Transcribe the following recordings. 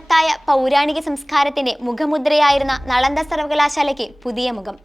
മഹത്തായ പൗരാണിക സംസ്കാരത്തിന്റെ മുഖമുദ്രയായിരുന്ന നളന്ദ സർവകലാശാലയ്ക്ക് പുതിയ മുഖം.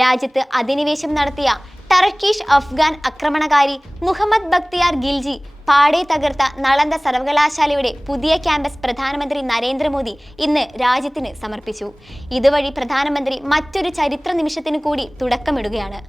രാജ്യത്ത് അധിനിവേശം നടത്തിയ ടർക്കീഷ് അഫ്ഗാൻ ആക്രമണകാരി മുഹമ്മദ് ബക്തിയാർ ഗിൽജി പാടെ തകർത്ത നളന്ദ സർവകലാശാലയുടെ പുതിയ ക്യാമ്പസ് പ്രധാനമന്ത്രി നരേന്ദ്രമോദി ഇന്ന് രാജ്യത്തിന് സമർപ്പിച്ചു. ഇതുവഴി പ്രധാനമന്ത്രി മറ്റൊരു ചരിത്ര നിമിഷത്തിന് കൂടി തുടക്കമിടുകയാണ്.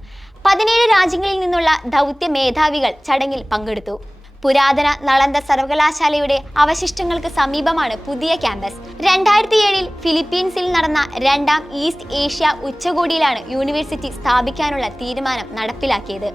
പതിനേഴ് രാജ്യങ്ങളിൽ നിന്നുള്ള ദൗത്യ മേധാവികൾ ചടങ്ങിൽ പങ്കെടുത്തു. പുരാതന നളന്ത സർവകലാശാലയുടെ അവശിഷ്ടങ്ങൾക്ക് സമീപമാണ് പുതിയ ക്യാമ്പസ്. രണ്ടായിരത്തി ഏഴിൽ ഫിലിപ്പീൻസിൽ നടന്ന രണ്ടാം ഈസ്റ്റ് ഏഷ്യ ഉച്ചകോടിയിലാണ് യൂണിവേഴ്സിറ്റി സ്ഥാപിക്കാനുള്ള തീരുമാനം നടപ്പിലാക്കിയത്.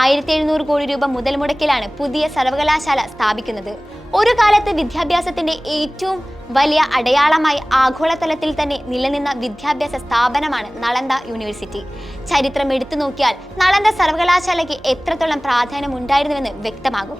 ആയിരത്തി എഴുന്നൂറ് കോടി രൂപ മുതൽ മുടക്കിലാണ് പുതിയ സർവകലാശാല സ്ഥാപിക്കുന്നത്. ഒരു കാലത്ത് വിദ്യാഭ്യാസത്തിന്റെ ഏറ്റവും വലിയ അടയാളമായി ആഗോളതലത്തിൽ തന്നെ നിലനിന്ന വിദ്യാഭ്യാസ സ്ഥാപനമാണ് നളന്ദ യൂണിവേഴ്സിറ്റി. ചരിത്രം എടുത്തു നോക്കിയാൽ നളന്ദ സർവകലാശാലയ്ക്ക് എത്രത്തോളം പ്രാധാന്യം ഉണ്ടായിരുന്നുവെന്ന് വ്യക്തമാകും.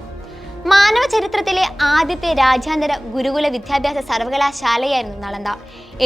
മാനവ ചരിത്രത്തിലെ ആദ്യത്തെ രാജ്യാന്തര ഗുരുകുല വിദ്യാഭ്യാസ സർവകലാശാലയായിരുന്നു നളന്ദ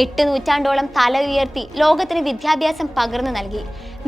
എട്ട് നൂറ്റാണ്ടോളം തല ഉയർത്തി ലോകത്തിന് വിദ്യാഭ്യാസം പകർന്നു നൽകി.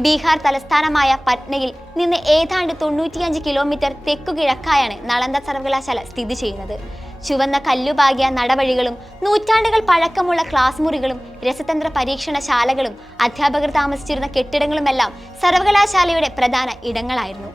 ബീഹാർ തലസ്ഥാനമായ പട്നയിൽ നിന്ന് ഏതാണ്ട് തൊണ്ണൂറ്റിയഞ്ച് കിലോമീറ്റർ തെക്കു കിഴക്കായാണ് നളന്ദ സർവകലാശാല സ്ഥിതി ചെയ്യുന്നത്. ചുവന്ന കല്ലുപാകിയ നടവഴികളും നൂറ്റാണ്ടുകൾ പഴക്കമുള്ള ക്ലാസ് മുറികളും രസതന്ത്ര പരീക്ഷണശാലകളും അധ്യാപകർ താമസിച്ചിരുന്ന കെട്ടിടങ്ങളുമെല്ലാം സർവകലാശാലയുടെ പ്രധാന ഇടങ്ങളായിരുന്നു.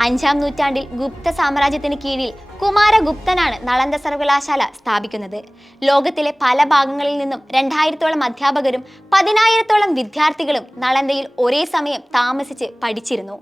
അഞ്ചാം നൂറ്റാണ്ടിൽ ഗുപ്ത സാമ്രാജ്യത്തിന് കീഴിൽ കുമാരഗുപ്തനാണ് നളന്ദ സർവകലാശാല സ്ഥാപിക്കുന്നത്. ലോകത്തിലെ പല ഭാഗങ്ങളിൽ നിന്നും രണ്ടായിരത്തോളം അധ്യാപകരും പതിനായിരത്തോളം വിദ്യാർത്ഥികളും നളന്ദയിൽ ഒരേ സമയം താമസിച്ച് പഠിച്ചിരുന്നു.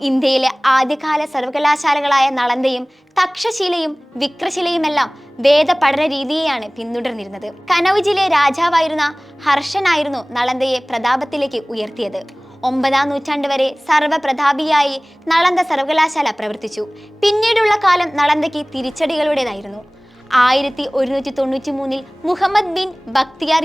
ഇന്ത്യയിലെ ആദ്യകാല സർവകലാശാലകളായ നളന്ദയും തക്ഷശിലയും വിക്രശിലയുമെല്ലാം വേദ പഠന രീതിയെയാണ് പിന്തുടർന്നിരുന്നത്. കനൗജിലെ രാജാവായിരുന്ന ഹർഷനായിരുന്നു നളന്ദയെ പ്രതാപത്തിലേക്ക് ഉയർത്തിയത്. ഒമ്പതാം നൂറ്റാണ്ട് വരെ സർവപ്രതാപിയായി നളന്ദ സർവകലാശാല പ്രവർത്തിച്ചു. പിന്നീടുള്ള കാലം നളന്ദയ്ക്ക് തിരിച്ചടികളുടേതായിരുന്നു. ആയിരത്തി ഒരുന്നൂറ്റി തൊണ്ണൂറ്റി മൂന്നിൽ മുഹമ്മദ് ബിൻ ബക്തിയാർ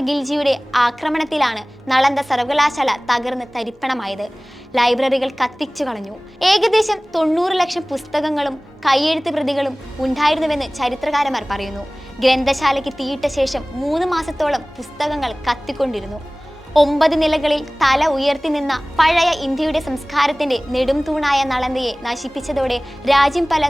ഗിൽജിയുടെ ആക്രമണത്തിലാണ് നളന്ദ സർവകലാശാല തകർന്ന് തരിപ്പണമായത്. ലൈബ്രറികൾ കത്തിച്ചു കളഞ്ഞു. ഏകദേശം തൊണ്ണൂറ് ലക്ഷം പുസ്തകങ്ങളും കയ്യെഴുത്ത് പ്രതികളും ഉണ്ടായിരുന്നുവെന്ന് ചരിത്രകാരന്മാർ പറയുന്നു. ഗ്രന്ഥശാലയ്ക്ക് തീയിട്ട ശേഷം മൂന്ന് മാസത്തോളം പുസ്തകങ്ങൾ കത്തിക്കൊണ്ടിരുന്നു. ഒമ്പത് നിലകളിൽ തല ഉയർത്തി നിന്ന പഴയ ഇന്ത്യയുടെ സംസ്കാരത്തിന്റെ നെടും തൂണായ നളന്ദയെ നശിപ്പിച്ചതോടെ രാജ്യം പല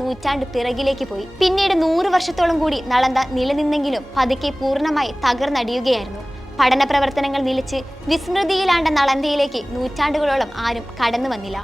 നൂറ്റാണ്ട് പിറകിലേക്ക് പോയി. പിന്നീട് നൂറ് വർഷത്തോളം കൂടി നളന്ത നിലനിന്നെങ്കിലും പതുക്കെ പൂർണമായി തകർന്നടിയുകയായിരുന്നു. പഠന പ്രവർത്തനങ്ങൾ നിലച്ച് വിസ്മൃതിയിലാണ്ട നളന്തയിലേക്ക് നൂറ്റാണ്ടുകളോളം ആരും കടന്നു വന്നില്ല.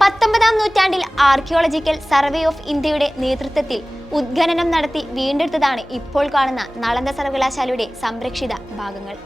പത്തൊമ്പതാം നൂറ്റാണ്ടിൽ ആർക്കിയോളജിക്കൽ സർവേ ഓഫ് ഇന്ത്യയുടെ നേതൃത്വത്തിൽ ഉദ്ഖനനം നടത്തി വീണ്ടെടുത്തതാണ് ഇപ്പോൾ കാണുന്ന നളന്ദ സർവകലാശാലയുടെ സംരക്ഷിത ഭാഗങ്ങൾ.